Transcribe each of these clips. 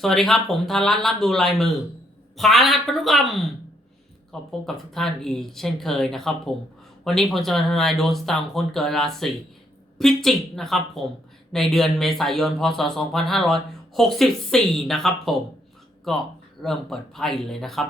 สวัสดีครับ ผมธารัตน์รับดูลายมือผารหัสพันธุกรรม ก็พบกับทุกท่านอีกเช่นเคยนะครับผม วันนี้ผมจะมาทำนายดวงสตาร์ของคนเกิดราศีพิจิกนะครับผม ในเดือนเมษายน พศ 2564 นะครับผม ก็เริ่มเปิดไพ่เลยนะครับ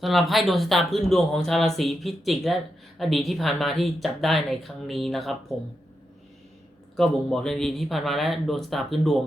สำหรับไพ่ดวงชะตาพื้นดวงของชาวราศีพิจิก และอดีตที่ผ่านมาที่จับได้ในครั้งนี้นะครับผม ก็บ่งบอกในอดีตที่ผ่านมาและดวงชะตาพื้นดวง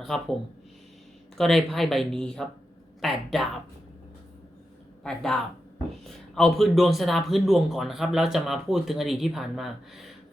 นะครับผม ก็ได้ไพ่ใบนี้ครับแปดดาบแปดดาบ เอาพื้นดวงชะตาพื้นดวงก่อนนะครับ แล้วจะมาพูดถึงอดีตที่ผ่านมา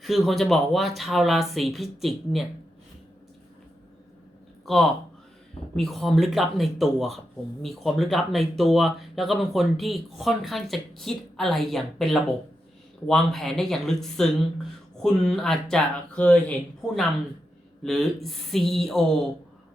คือผมจะบอกว่าชาวราศีพิจิกเนี่ย ก็มีความลึกลับในตัวครับผมมีความลึกลับในตัว แล้วก็เป็นคนที่ค่อนข้างจะคิดอะไรอย่างเป็นระบบ วางแผนได้อย่างลึกซึ้ง คุณอาจจะเคยเห็นผู้นำหรือ CEO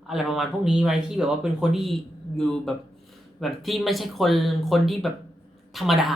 อะไรประมาณพวกนี้ไหมที่แบบว่าเป็นคนที่อยู่แบบแบบที่ไม่ใช่คนคนที่แบบธรรมดา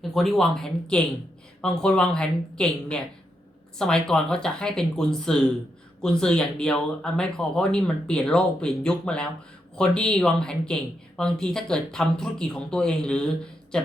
เป็นคนที่วางแผนเก่ง บางคนวางแผนเก่งเนี่ย สมัยก่อนเขาจะให้เป็นกุญซือกุญซืออย่างเดียวไม่พอเพราะว่านี่มันเปลี่ยนโลกเปลี่ยนยุคมาแล้ว คนที่วางแผนเก่ง บางทีถ้าเกิดทำธุรกิจของตัวเองหรือจะ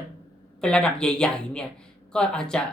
เป็นระดับใหญ่ ๆ เนี่ยก็อาจจะ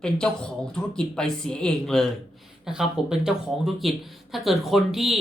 เป็นเจ้าของธุรกิจไปเสียเองเลยนะครับผมเป็นเจ้าของธุรกิจ ถ้าเกิดคนที่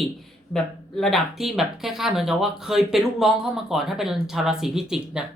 แบบระดับที่แบบคล้ายๆเหมือนกับว่า เคยเป็นลูกน้องเข้ามาก่อน ถ้าเป็นชาวราศีพิจิกนะ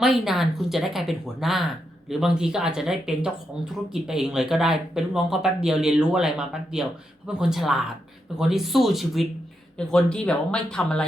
ไม่นานคุณจะได้กลายเป็นหัวหน้า หรือบางทีก็อาจจะได้เป็นเจ้าของธุรกิจไปเองเลยก็ได้เป็นลูกน้องเขาแป๊บเดียวเรียนรู้อะไรมาแป๊บเดียวเพราะเป็นคนฉลาด เป็นคนที่สู้ชีวิต เป็นคนที่แบบว่าไม่ทำอะไร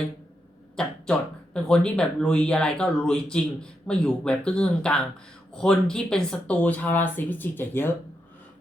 จัดจด เป็นคนที่แบบลุยอะไรก็ลุยจริง ไม่อยู่แบบกึ่งกลางๆคนที่เป็นศัตรูชาวราศีพิจิกจะเยอะ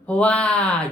ราะว่า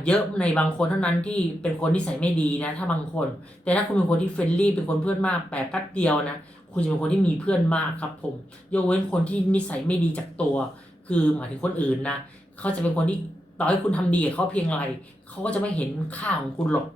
เยอะในบางคนเท่านั้นที่เป็นคนที่ใส่ไม่ดีนะ ถ้าบางคน แต่ถ้าคุณเป็นคนที่เฟรนลี่เป็นคนเพื่อนมากแปบแป๊บเดียวนะ คุณจะเป็นคนที่มีเพื่อนมากครับผมยกเว้นคนที่นิสัยไม่ดีจากตัว คือหมายถึงคนอื่นนะเขาจะเป็นคนที่ต่อให้คุณทำดีกับเขาเพียงไรเขาก็จะไม่เห็นค่าของคุณหรอก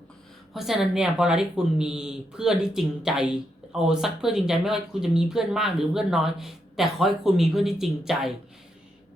เพราะฉะนั้นเนี่ยพอเวลาที่คุณมีเพื่อนที่จริงใจ เอาสักเพื่อนจริงใจไม่ว่าคุณจะมีเพื่อนมากหรือเพื่อนน้อย แต่ขอให้คุณมีเพื่อนที่จริงใจ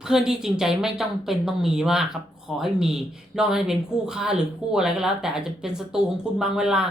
เพื่อนที่จริงใจไม่ต้องเป็นต้องมีมากครับ ขอให้มี นอกจากจะเป็นคู่ค้าหรือคู่อะไรก็แล้ว แต่อาจจะเป็นศัตรูของคุณบางเวลา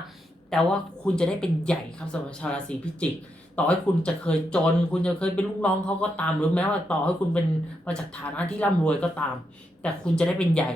แต่ว่าคุณจะได้เป็นใหญ่ครับสำหรับชาวราศีพิจิก ต่อให้คุณจะเคยจน คุณจะเคยเป็นลูกน้องเขาก็ตามหรือแม้ว่าต่อให้คุณเป็นมาจากฐานะที่ร่ำรวยก็ตาม แต่คุณจะได้เป็นใหญ่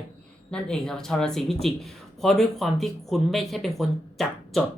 นั่นเองครับชาวราศีพิจิก เพราะด้วยความที่คุณไม่ใช่เป็นคนจับจด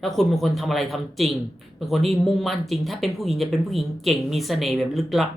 แล้วคุณเป็นคนทำอะไรทำจริง เป็นคนที่มุ่งมั่นจริง ถ้าเป็นผู้หญิงจะเป็นผู้หญิงเก่งมีเสน่ห์แบบลึกลับ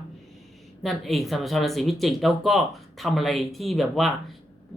นั่นเองสำหรับชาวราศีพิจิกแล้วก็ ทำอะไรที่แบบว่า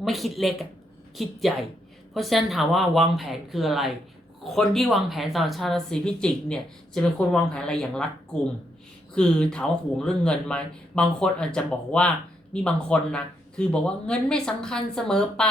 ไม่คิดเล็กคิดใหญ่ เพราะฉะนั้นถามว่าวางแผนคืออะไร คนที่วางแผนสำหรับชาวราศีพิจิกเนี่ยจะเป็นคนวางแผนอะไรอย่างรัดกุม คือถามว่าห่วงเรื่องเงินไหมบางคนอาจจะบอกว่านี่บางคนนะคือบอกว่าเงินไม่สำคัญเสมอไป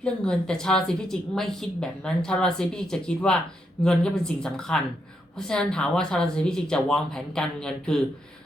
เรื่องเงินแต่ชาวราศีพิจิกไม่คิดแบบนั้น ชาวราศีพิจิกจะคิดว่าเงินก็เป็นสิ่งสำคัญ เพราะฉะนั้นถามว่าชาวราศีพิจิกจะวางแผนการเงินคือ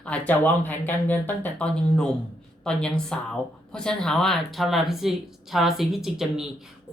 อาจจะวางแผนการเงินตั้งแต่ตอนยังหนุ่ม ตอนยังสาว เพราะฉะนั้นถามว่าชาวราศีชาวราศีพิจิกจะมี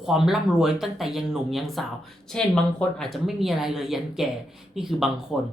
ความร่ำรวยตั้งแต่ยังหนุ่มยังสาว เช่น บางคนอาจจะไม่มีอะไรเลยยันแก่นี่คือบางคน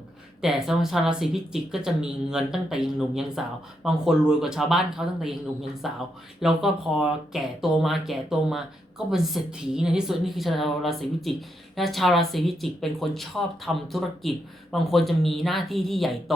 แต่สำหรับชาวราศีพิจิกก็จะมีเงินตั้งแต่ยังหนุ่มยังสาว บางคนรวยกว่าชาวบ้านเขาตั้งแต่ยังหนุ่มยังสาว แล้วก็พอแก่โตมาแก่โตมา ก็เป็นเศรษฐีในที่สุดนี่คือชาวราศีพิจิก และชาวราศีพิจิกเป็นคนชอบทำธุรกิจ บางคนจะมีหน้าที่ที่ใหญ่โต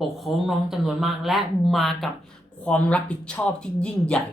ปกครองน้องจำนวนมาก และมากับ ความรับผิดชอบที่ยิ่งใหญ่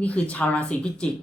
นี่คือชาวราศีพิจิก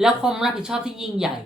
แล้วความรับผิดชอบที่ยิ่งใหญ่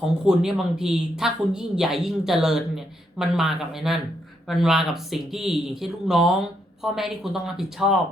ของคุณเนี่ยบางที ถ้าคุณยิ่งใหญ่ยิ่งเจริญเนี่ย มันมากับไอ้นั่น มันมากับสิ่งที่อย่างเช่นลูกน้อง พ่อแม่ที่คุณต้องรับผิดชอบ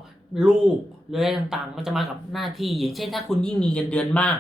ลูกหรืออะไรต่างๆ มันจะมากับหน้าที่ อย่างเช่น ถ้าคุณยิ่งมีเงินเดือนมาก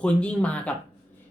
คุณยิ่งมากับ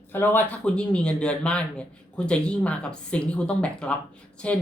เขาเรียกว่าถ้าคุณยิ่งมีเงินเดือนมากเนี่ย คุณจะยิ่งมากับสิ่งที่คุณต้องแบกรับ เช่น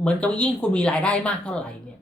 เหมือนกับยิ่งคุณมีรายได้มากเท่าไหร่เนี่ย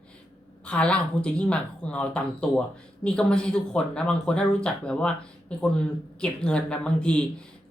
ภาระของคุณจะยิ่งมาของเราตามตัว นี่ก็ไม่ใช่ทุกคนนะ บางคนถ้ารู้จักแบบว่าเป็นคนเก็บเงินนะบางที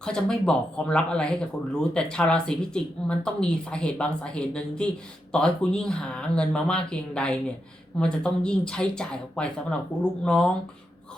เขาจะไม่บอกความลับอะไรให้กับคนรู้ แต่ชาวราศีพิจิกมันต้องมีสาเหตุบางสาเหตุหนึ่งที่ต่อให้คุณยิ่งหาเงินมามากเพียงใดเนี่ย มันจะต้องยิ่งใช้จ่ายออกไปสำหรับคุณลูกน้อง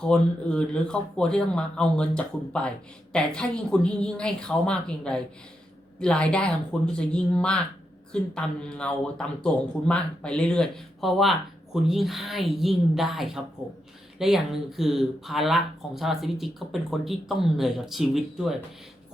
คนอื่นหรือครอบครัวที่ต้องมาเอาเงินจากคุณไป แต่ถ้ายิ่งคุณยิ่งยิ่งให้เขามากเพียงใด รายได้ของคุณก็จะยิ่งมากขึ้นตามเงาตามตัวของคุณมากไปเรื่อยๆ เพราะว่า คุณยิ่งให้ยิ่งได้ครับผม และอย่างหนึ่งคือภาระของชาวราศีพิจิกก็เป็นคนที่ต้องเหนื่อยกับชีวิตด้วย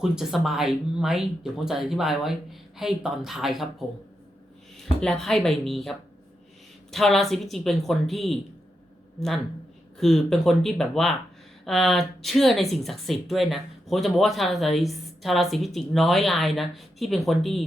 คุณจะสบายไหมเดี๋ยวผมจะอธิบายไว้ ให้ตอนท้ายครับผม และไพ่ใบนี้ครับ ชาวราศีพิจิกเป็นคนที่นั่น คือเป็นคนที่แบบว่าเชื่อในสิ่งศักดิ์สิทธิ์ด้วยนะผมจะบอกว่าชาวราศีชาวราศีพิจิกน้อยรายนะที่เป็นคนที่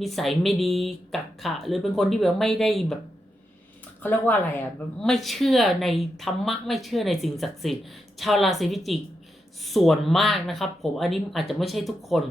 นิสัยไม่ดีกักขะหรือเป็นคนที่แบบไม่ได้แบบ เขาเรียกว่าอะไรอะไม่เชื่อในธรรมะไม่เชื่อในสิ่งศักดิ์สิทธิ์ชาวราศีพิจิกส่วนมากนะครับ ผมอันนี้อาจจะไม่ใช่ทุกคน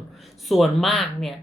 ส่วนมากเนี่ย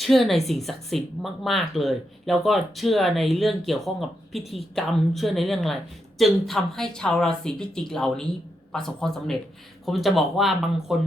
เชื่อในสิ่งศักดิ์สิทธิ์มาก ๆเลย แล้วก็เชื่อในเรื่องเกี่ยวข้องกับพิธีกรรม เชื่อในเรื่องอะไร จึงทำให้ชาวราศีพิจิกเหล่านี้ประสบความสำเร็จ ผมจะบอกว่าบางคน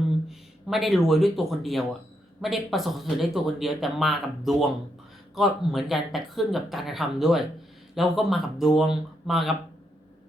ไม่ได้รวยด้วยตัวคนเดียวอะไม่ได้ประสบความสำเร็จด้วยตัวคนเดียวแต่มากับดวง ก็เหมือนกันแต่ขึ้นกับการกระทำด้วย แล้วก็มากับดวง มากับ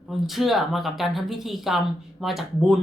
ความเชื่อมากับการทำพิธีกรรม มาจากบุญ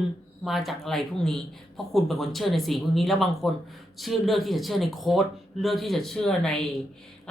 มาจากอะไรพวกนี้ เพราะคุณเป็นคนเชื่อในสิ่งพวกนี้แล้วบางคนเชื่อเลือกที่จะเชื่อในโค้ดเลือกที่จะเชื่อใน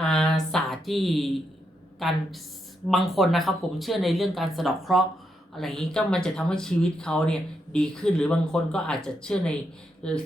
อาศาสตร์ที่การบางคนนะครับ ผมเชื่อในเรื่องการสะดอกเคราะห์อะไรอย่างนี้ก็มันจะทำให้ชีวิตเขาเนี่ยดีขึ้นหรือบางคนก็อาจจะเชื่อใน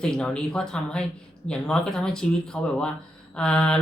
สิ่งเหล่านี้ เพราะทำให้อย่างน้อยก็ทำให้ชีวิตเขาแบบว่า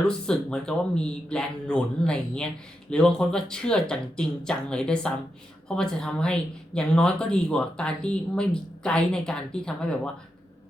รู้สึกเหมือนกับว่ามีแรงหนุนอะไรเงี้ยหรือบางคนก็เชื่อจังจริงจังเลยได้วยซ้ำเพราะมันจะทำให้อย่างน้อยก็ดีกว่า การที่ไม่มีไกด์ในการที่ทำให้แบบว่า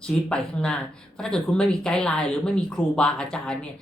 ชีวิตไปข้างหน้า เพราะถ้าเกิดคุณไม่มีไกด์ไลน์หรือไม่มีครูบาอาจารย์เนี่ย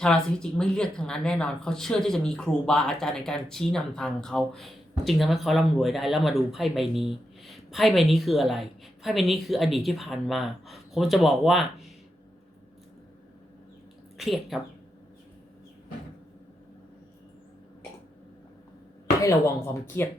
ชาวราศีพิจิกไม่เลือกทางนั้นแน่นอน เขาเชื่อที่จะมีครูบาอาจารย์ในการชี้นำทางเขาจึงทำให้เขาร่ำรวยได้แล้วมาดูไพ่ใบนี้ไพ่ใบนี้คืออะไรไพ่ใบนี้คืออดีตที่ผ่านมา ผมจะบอกว่า เครียดครับ ให้ระวังความเครียด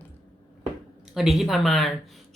อดีตที่ผ่านมา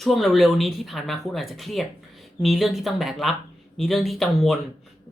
ช่วงเร็วๆนี้ที่ผ่านมาคุณอาจจะเครียด มีเรื่องที่ต้องแบกรับ มีเรื่องที่กังวล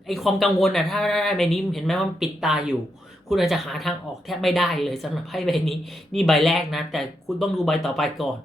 ไอ้ความกังวลน่ะถ้าได้ใบนี้เห็นไหมว่ามันปิดตาอยู่ คุณอาจจะหาทางออกแทบไม่ได้เลยสำหรับไพ่ใบนี้ นี่ใบแรกนะ แต่คุณต้องดูใบต่อไปก่อน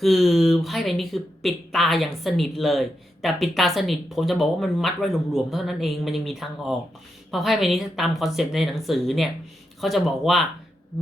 คือไพ่ใบนี้คือปิดตาอย่างสนิทเลย แต่ปิดตาสนิท ผมจะบอกว่ามันมัดไว้หลวมๆเท่านั้นเองมันยังมีทางออกเพราะไพ่ใบนี้ตามคอนเซปต์ในหนังสือเนี่ยเขาจะบอกว่า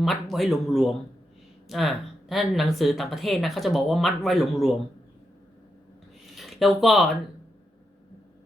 มัดไว้หลวมๆอ่าถ้าหนังสือต่างประเทศนะเขาจะบอกว่ามัดไว้หลวมๆแล้วก็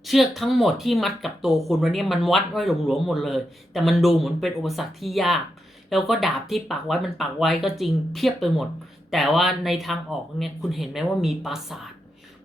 เชือกทั้งหมดที่มัดกับตัวคุณวันนี้มันวัดไว้หลวมๆหมดเลย แต่มันดูเหมือนเป็นอุปสรรคที่ยาก แล้วก็ดาบที่ปักไว้มันปักไว้ก็จริงเพียบไปหมด แต่ว่าในทางออกเนี่ยคุณเห็นไหมว่ามีปราสาท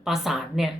ปราสาทเนี่ย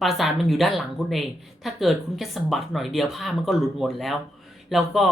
ปราสาทมันอยู่ด้านหลังคุณเอง ถ้าเกิดคุณแค่สะบัดหน่อยเดียวผ้ามันก็หลุดหมดแล้ว แล้วก็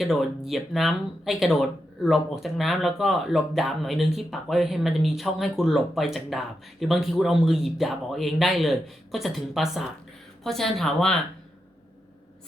กระโดดเหยียบน้ำไอ้กระโดดหลบออกจากน้ำแล้วก็หลบดาบหน่อยนึงที่ปักไว้ให้มันจะมีช่องให้คุณหลบไปจากดาบ หรือบางทีคุณเอามือหยิบดาบออกเองได้เลย ก็จะถึงปราสาท เพราะฉะนั้นถามว่า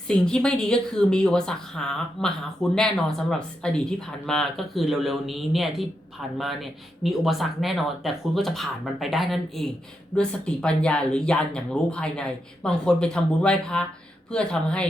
สิ่งที่ไม่ดีก็คือมีอุปสรรคหามาหาคุณแน่นอนสำหรับอดีตที่ผ่านมาก็คือเร็วๆนี้เนี่ยที่ผ่านมาเนี่ยมีอุปสรรคแน่นอน แต่คุณก็จะผ่านมันไปได้นั่นเอง ด้วยสติปัญญาหรือญาณอย่างรู้ภายใน บางคนไปทำบุญไหว้พระเพื่อทำให้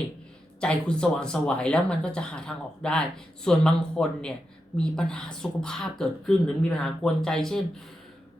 ใจคุณสว่างไสวายแล้วมันก็จะหาทางออกได้ ส่วนบางคนเนี่ยมีปัญหาสุขภาพเกิดขึ้นหรือมีปัญหากวนใจ เช่น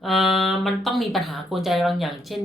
เอ่อมันต้องมีปัญหากวนใจบางอย่าง เช่น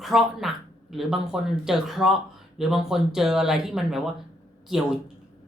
เคราะห์หนัก หรือบางคนเจอเคราะห์ หรือบางคนเจออะไรที่มันแบบว่าเกี่ยว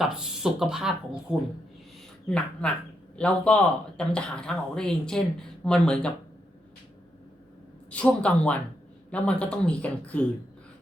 กับสุขภาพของคุณ หนักๆแล้วก็แต่มันจะหาทางออกได้เอง เช่น มันเหมือนกับช่วงกลางวัน แล้วมันก็ต้องมีกลางคืน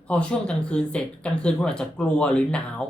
พอช่วงกลางคืนเสร็จกลางคืนคุณอาจจะกลัวหรือหนาว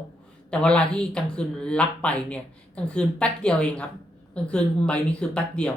แต่เวลาที่กลางคืนรับไปเนี่ยกลางคืนแป๊บเดียวเองครับกลางคืนใบนี้คือแป๊บเดียว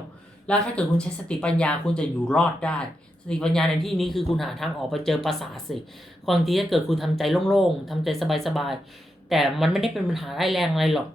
แล้วถ้าเกิดคุณใช้สติปัญญาคุณจะอยู่รอดได้ ติปัญญาในที่นี้คือคุณหาทางออกไปเจอภาษาทสิบางทีถ้าเกิดคุณทำใจโล่งๆทำใจสบายๆแต่มันไม่ได้เป็นปัญหาร้ายแรงอะไรหรอก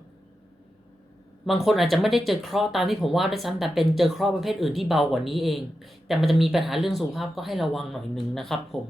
บางคนอาจจะไม่ได้เจอเคราะห์ตามที่ผมว่าด้วยซ้ำแต่เป็นเจอเคราะห์ประเภทอื่นที่เบากว่านี้เอง แต่มันจะมีปัญหาเรื่องสุขภาพก็ให้ระวังหน่อยหนึ่งนะครับผม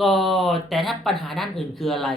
ก็แต่ถ้าปัญหาด้านอื่นคืออะไร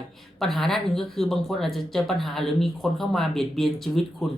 ปัญหาด้านอื่นก็คือบางคนอาจจะเจอปัญหาหรือมีคนเข้ามาเบียดเบียนชีวิตคุณ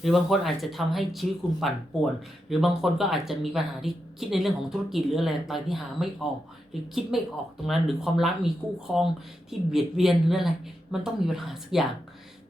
หรือบางคนอาจจะทำให้ชีวิตคุณปั่นป่วน หรือบางคนก็อาจจะมีปัญหาที่คิดในเรื่องของธุรกิจหรืออะไรต่างที่หาไม่ออก หรือคิดไม่ออกตรงนั้น หรือความรักมีคู่ครองที่เบียดเบียนหรืออะไร มันต้องมีปัญหาสักอย่าง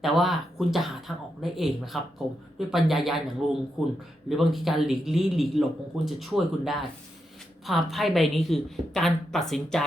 แต่ว่าคุณจะหาทางออกได้เองนะครับ ผมด้วยปัญญายาณอย่างรวมคุณ หรือบางทีการหลีกลี่หลีกหลบของคุณจะช่วยคุณได้ภาพไพ่ใบนี้คือการตัดสินใจ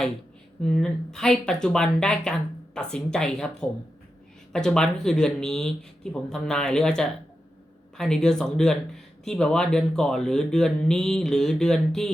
ไพ่ปัจจุบันได้การตัดสินใจครับผม ปัจจุบันก็คือเดือนนี้ที่ผมทำนายหรืออาจจะภายในเดือนสองเดือน ที่แบบว่าเดือนก่อนหรือเดือนนี้หรือเดือนที่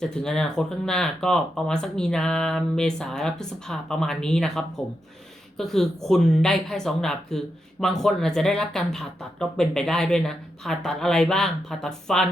จะถึงอนาคตข้างหน้าก็ประมาณสักมีนาเมษาพฤษภาประมาณนี้นะครับผมก็คือคุณได้ไพ่สองดาบคือ บางคนอาจจะได้รับการผ่าตัดก็เป็นไปได้ด้วยนะ ผ่าตัดอะไรบ้าง ผ่าตัดฟัน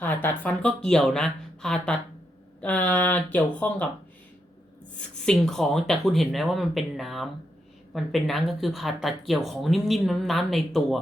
ผ่าตัดฟันก็เกี่ยวนะ ผ่าตัดเเกี่ยวข้องกับ สิ่งของแต่คุณเห็นไหมว่ามันเป็นน้ำมันเป็นน้ำก็คือผ่าตัดเกี่ยวของนิ่มๆน้ำๆในตัว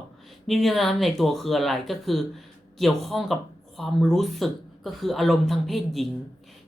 นิ่มๆน้ำในตัวคืออะไรก็คือ เกี่ยวข้องกับความรู้สึกก็คืออารมณ์ทางเพศหญิง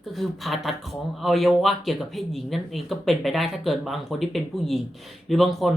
ก็คือผ่าตัดของอวัยวะเกี่ยวกับเพศหญิงนั่นเองก็เป็นไปได้ถ้าเกิดบางคนที่เป็นผู้หญิง หรือบางคน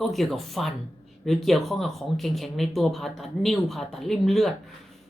ก็เกี่ยวกับฟัน หรือเกี่ยวข้องกับของแข็งๆในตัวผ่าตัดนิ้วผ่าตัดริ่มเลือด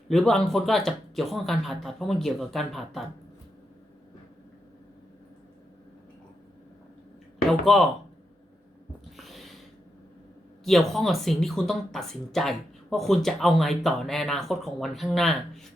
หรือบางคนก็อาจจะเกี่ยวข้องกับการผ่าตัดเพราะมันเกี่ยวกับการผ่าตัด แล้วก็ เกี่ยวข้องกับสิ่งที่คุณต้องตัดสินใจ ว่าคุณจะเอาไงต่อในอนาคตของวันข้างหน้า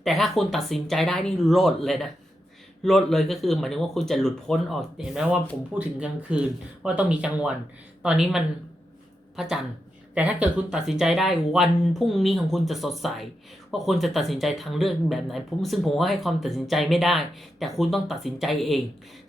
แต่ถ้าคุณตัดสินใจได้นี่โลดเลยนะลดเลยก็คือหมายถึงว่าคุณจะหลุดพ้นออกเห็นไหมว่าผมพูดถึงกลางคืน ว่าต้องมีกลางวัน ตอนนี้มันพระจันทร์ แต่ถ้าเกิดคุณตัดสินใจได้วันพรุ่งนี้ของคุณจะสดใส ว่าคุณจะตัดสินใจทางเลือกแบบไหนผมซึ่งผมก็ให้ความตัดสินใจไม่ได้ แต่คุณต้องตัดสินใจเอง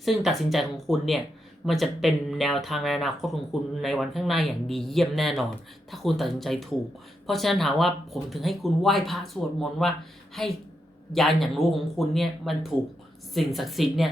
ซึ่งตัดสินใจของคุณเนี่ย มันจะเป็นแนวทางในอนาคตของคุณในวันข้างหน้าอย่างดีเยี่ยมแน่นอน ถ้าคุณตัดสินใจถูก เพราะฉะนั้นถามว่าผมถึงให้คุณไหว้พระสวดมนต์ว่า ให้ยานอย่างรู้ของคุณเนี่ยมันถูกสิ่งศักดิ์สิทธิ์เนี่ย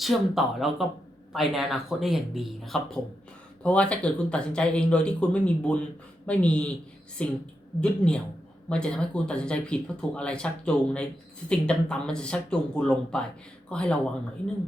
เชื่อมต่อแล้วก็ไปในอนาคตได้อย่างดีนะครับผม เพราะว่าถ้าเกิดคุณตัดสินใจเองโดยที่คุณไม่มีบุญ ไม่มีสิ่งยึดเหนี่ยว มันจะทำให้คุณตัดสินใจผิดเพราะถูกอะไรชักจูงในสิ่งต่ำๆมันจะชักจูงคุณลงไป ก็ให้ระวังหน่อยนึง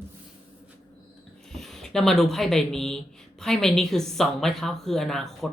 แล้วมาดูไพ่ใบนี้ ไพ่ใบนี้คือสองไม้เท้าคืออนาคต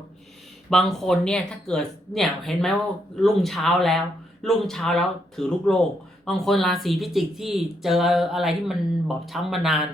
บางคนเนี่ยถ้าเกิดเนี่ยเห็นไหมว่ารุ่งเช้าแล้ว รุ่งเช้าแล้วถือลูกโลก บางคนราศีพิจิกที่เจออะไรที่มันบอบช้ำมานาน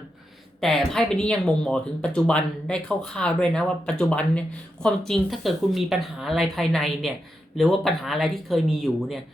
แต่ไพ่ใบนี้ยังบ่งบอกถึงปัจจุบันได้คร่าวๆด้วยนะว่าปัจจุบันเนี่ยความจริงถ้าเกิดคุณมีปัญหาอะไรภายในเนี่ย หรือว่าปัญหาอะไรที่เคยมีอยู่เนี่ย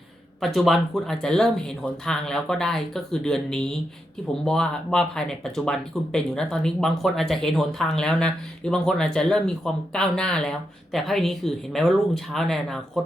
ปัจจุบันคุณอาจจะเริ่มเห็นหนทางแล้วก็ได้ก็คือเดือนนี้ ที่ผมบอกว่าว่าภายในปัจจุบันที่คุณเป็นอยู่นะตอนนี้ บางคนอาจจะเห็นหนทางแล้วนะหรือบางคนอาจจะเริ่มมีความก้าวหน้าแล้ว แต่ไพ่นี้คือเห็นไหมว่ารุ่งเช้าในอนาคต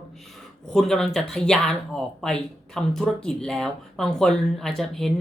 คุณกำลังจะทะยานออกไปทำธุรกิจแล้ว บางคนอาจจะเห็น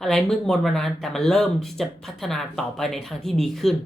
อะไรมืดมนมานาน แต่มันเริ่มที่จะพัฒนาต่อไปในทางที่ดีขึ้น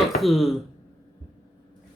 ก็คือ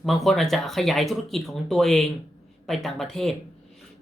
บางคนอาจจะขยายธุรกิจของตัวเองไปต่างประเทศ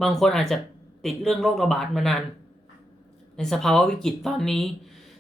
บางคนอาจจะติดเรื่องโรคระบาดมานาน ในสภาวะวิกฤตตอนนี้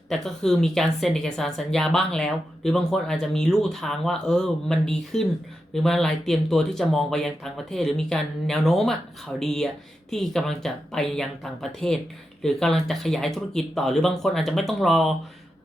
แต่ก็คือมีการเซ็นเอกสารสัญญาบ้างแล้ว หรือบางคนอาจจะมีลู่ทางว่า เออ มันดีขึ้น หรือมันอะไรเตรียมตัวที่จะมองไปยังต่างประเทศ หรือมีการแนวโน้มอะข่าวดีอะที่กำลังจะไปยังต่างประเทศ หรือกำลังจะขยายธุรกิจต่อ หรือบางคนอาจจะไม่ต้องรอ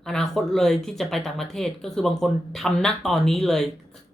อนาคตเลยที่จะไปต่างประเทศก็คือบางคนทำณตอนนี้เลย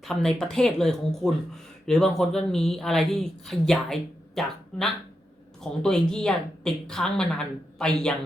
ทำในประเทศเลยของคุณ หรือบางคนก็มีอะไรที่ขยายจากณของตัวเองที่ยังติดค้างมานานไปยัง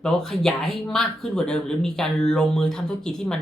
แบบว่าขยายให้มากขึ้นกว่าเดิม หรือมีการลงมือทำธุรกิจที่มัน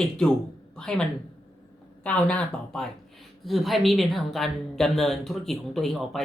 ติดอยู่ให้มันก้าวหน้าต่อไป คือไพ่นี้เป็นเรื่องของการดำเนินธุรกิจของตัวเองออกไป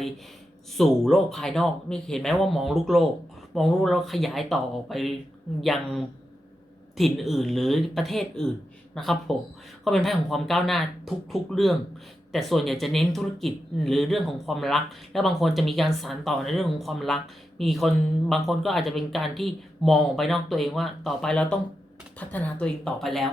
สู่โลกภายนอกนี่เห็นไหมว่ามองลูกโลก มองลูกแล้วขยายต่อออกไปยังถิ่นอื่นหรือประเทศอื่น นะครับผมก็เป็นไพ่ของความก้าวหน้าทุกๆเรื่อง แต่ส่วนใหญ่จะเน้นธุรกิจหรือเรื่องของความรัก แล้วบางคนจะมีการสานต่อในเรื่องของความรัก มีคนบางคนก็อาจจะเป็นการที่มองออกไปนอกตัวเองว่า ต่อไปเราต้องพัฒนาตัวเองต่อไปแล้ว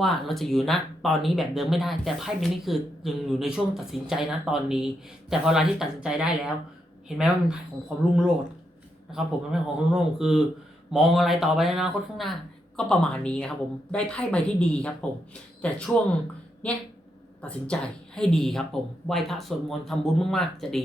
ว่าเราจะอยู่นะตอนนี้แบบเดิมไม่ได้ แต่ไพ่เป็นนี่คือยังอยู่ในช่วงตัดสินใจนะตอนนี้ แต่พอเวลาที่ตัดสินใจได้แล้ว เห็นไหมว่ามันไพ่ของความรุ่งโรจน์นะครับผมเป็นไพ่ของความรุ่งโรจน์คือ มองอะไรต่อไปในอนาคตข้างหน้า ก็ประมาณนี้นะครับผมได้ไพ่ใบที่ดีครับผม แต่ช่วงเนี้ยตัดสินใจให้ดีครับผมไหว้พระสวดมนต์ทำบุญมากๆ จะดี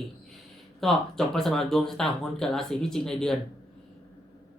ก็จบไปสำหรับดวงชะตาของคนเกิดราศีพิจิกในเดือน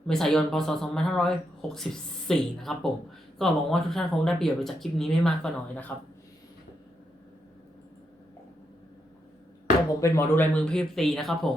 เมษายนพศ2564 นะครับผม ก็หวังว่าทุกท่านคงได้ประโยชน์ไปจากคลิปนี้ไม่มากก็น้อยนะครับผมเป็นหมอดูลายมือพีซีนะครับผม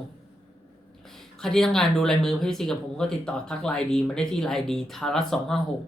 ใครที่ต้องการดูลายมือพี่ซีกับผมก็ติดต่อทักไลน์ดีมาได้ที่ไลน์ดีทารัสสองห้าหก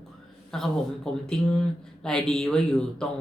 นะครับผมผมทิ้งไลน์ดีไว้อยู่ตรง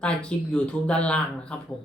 ใต้คลิป YouTube ด้านล่างนะครับผม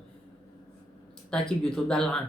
ใต้คลิป YouTube ด้านล่าง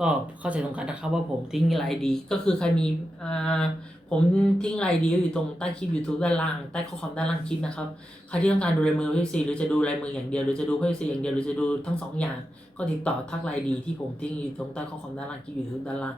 ก็เข้าใจตรงกันนะครับว่าผมทิ้งไลน์ดีก็คือใครมีอ่าผมทิ้งไลน์ดีไว้อยู่ตรงใต้คลิป YouTube ด้านล่างใต้ข้อความด้านล่างคลิปนะครับใครที่ต้องการดูลายมือพี่ซีหรือจะดูลายมืออย่างเดียวหรือจะดูพี่ซีอย่างเดียวหรือจะดูทั้งสองอย่าง ก็ติดต่อทักไลน์ดีที่ผมทิ้งอยู่ตรงใต้ข้อความด้านล่างคลิป YouTube ด้านล่าง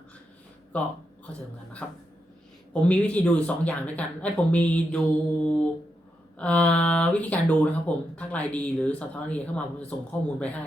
ก็เข้าใจตรงกันนะครับ ผมมีวิธีดูสองอย่างด้วยกันไอ้ผมมีดูวิธีการดูนะครับ ผมทักไลน์ดี หรือสอบถามรายละเอียดเข้ามาผมจะส่งข้อมูลไปให้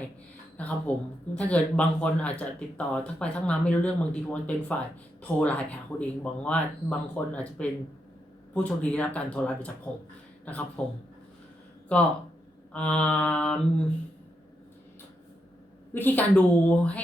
นะครับผมถ้าเกิดบางคนอาจจะติดต่อทักไปทักมาไม่รู้เรื่องบางทีผมเป็นฝ่ายโทรไลน์ไปหาคนเองบอกว่าบางคนอาจจะเป็นผู้โชคดีที่ได้รับการโทรไลน์ไปจากผมนะครับ ผม ก็วิธีการดูให้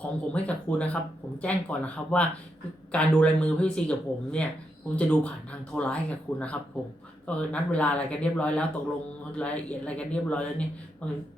ของผมให้กับคุณนะครับ ผมแจ้งก่อนนะครับว่าการดูลายมือพี่ซีกับผมเนี่ยผมจะดูผ่านทางโทรไลน์กับคุณนะครับ ผมก็นัดเวลาอะไรกันเรียบร้อยแล้วตกลงรายละเอียดอะไรกันเรียบร้อยแล้วเนี่ย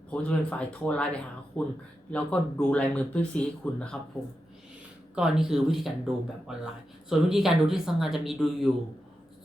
ผมจะเป็นฝ่ายโทรไลน์ไปหาคุณ แล้วก็ดูลายมือพี่ซีให้คุณนะครับ ผม ก็นี่คือวิธีการดูแบบออนไลน์ ส่วนวิธีการดูที่สำคัญจะมีดูอยู่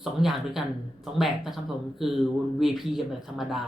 สองอย่างด้วยกันสองแบบนะครับผมคือ VP กับแบบธรรมดา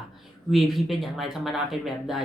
VP เป็นอย่างไรธรรมดาเป็นแบบใด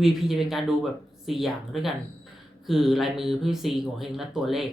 VP จะเป็นการดูแบบสี่อย่างด้วยกัน คือลายมือพี่ซีของเฮงและตัวเลข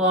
ก็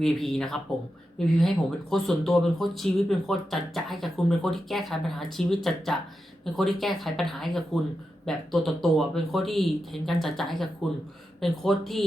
VP นะครับผม VP ให้ผมเป็นโค้ชส่วนตัวเป็นโค้ชชีวิตเป็นโค้ชจัดจะให้กับคุณเป็นโค้ชที่แก้ไขปัญหาชีวิตจัดจะเป็นโค้ชที่แก้ไขปัญหาให้กับคุณ แบบตัวต่อตัว เป็นโค้ชที่เห็นการจัดจะให้กับคุณ เป็นโค้ชที่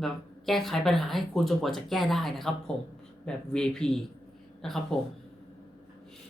แบบแก้ไขปัญหาให้คุณจนกว่าจะแก้ได้นะครับ ผมแบบ V.P. นะครับผม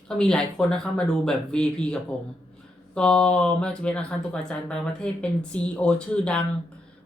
ก็มีหลายคนนะครับมาดูแบบ V.P. กับผม ก็ไม่ว่าจะเป็นอาคารตุกอาจารย์ต่างประเทศเป็น CEO ชื่อดัง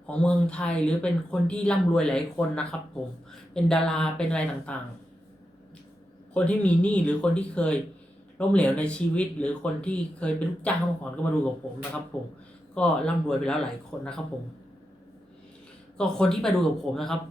ของเมืองไทยหรือเป็นคนที่ร่ำรวยหลายคนนะครับผม เป็นดาราเป็นอะไรต่างๆ คนที่มีหนี้หรือคนที่เคยล้มเหลวในชีวิต หรือคนที่เคยเป็นลูกจ้างมาก่อนก็มาดูกับผมนะครับผม ก็ร่ำรวยไปแล้วหลายคนนะครับผม ก็คนที่มาดูกับผมนะครับ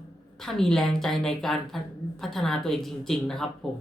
ถ้ามีแรงใจในการพัฒพัฒนาตัวเองจริง ๆ นะครับ ผม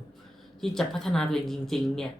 ที่จะพัฒนาตัวเองจริง ๆ เนี่ย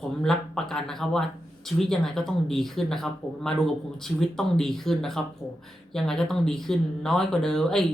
ผมรับประกันนะครับว่า ชีวิตยังไงก็ต้องดีขึ้นนะครับผมมาดูกับผมชีวิตต้องดีขึ้นนะครับผมยังไงก็ต้องดีขึ้นน้อยกว่าเดิมเอ้ย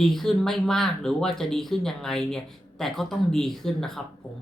ดีขึ้นไม่มากหรือว่าจะดีขึ้นยังไงเนี่ย แต่ก็ต้องดีขึ้นนะครับผม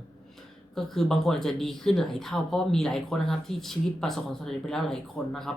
ก็คือบางคนอาจจะดีขึ้นหลายเท่า เพราะมีหลายคนนะครับ ที่ชีวิตประสบความสำเร็จไปแล้วหลายคนนะครับ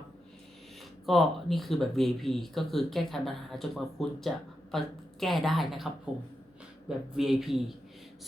ก็นี่คือแบบ VIP ก็คือแก้ไขปัญหาจนกว่าคุณจะแก้ได้นะครับผมแบบ VIP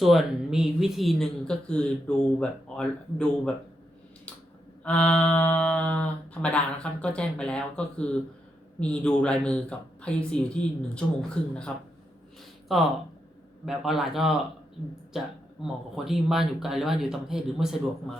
ส่วนมีวิธีหนึ่งก็คือดูแบบออนดูแบบ ธรรมดานะครับก็แจ้งไปแล้วก็คือมีดูลายมือกับไพ่ยิปซีอยู่ที่หนึ่งชั่วโมงครึ่งนะครับ ก็แบบออนไลน์ก็จะเหมาะกับคนที่บ้านอยู่ไกลหรือว่าอยู่ต่างประเทศหรือไม่สะดวกมา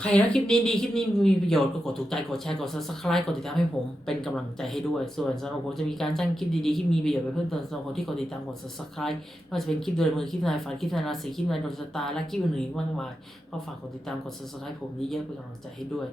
ใครนะคลิปนี้ดี คลิปนี้มีประโยชน์ก็กดถูกใจ กดแชร์ กด subscribe กดติดตามให้ผมเป็นกำลังใจให้ด้วย ส่วนสำหรับผมจะมีการจ้างคลิปดีๆที่มีประโยชน์ไปเพิ่มเติมสำหรับคนที่กดติดตาม กด subscribe ไม่ว่าจะเป็นคลิปโดยมือ คลิปนายฝัน คลิปนายราศี คลิปนายดวงชะตา และคลิปอื่นๆมากมาย ก็ฝากกดติดตาม กด subscribe ผมเยอะๆเป็นกำลังใจให้ด้วย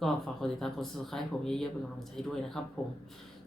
ก็ฝากกดติดตาม กด subscribe ผมเยอะๆเป็นกำลังใจให้ด้วยนะครับผม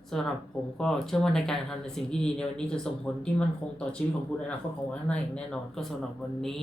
สำหรับผมก็เชื่อมั่นในการทำในสิ่งที่ดีในวันนี้จะส่งผลที่มั่นคงต่อชีวิตของคุณในอนาคตของวันข้างหน้าอย่างแน่นอน ก็สำหรับวันนี้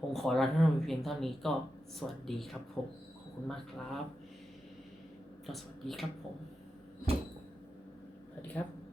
ผมขอลาท่านผู้ชมเพียงเท่านี้ก็สวัสดีครับผมขอบคุณมากครับก็สวัสดีครับผมสวัสดีครับ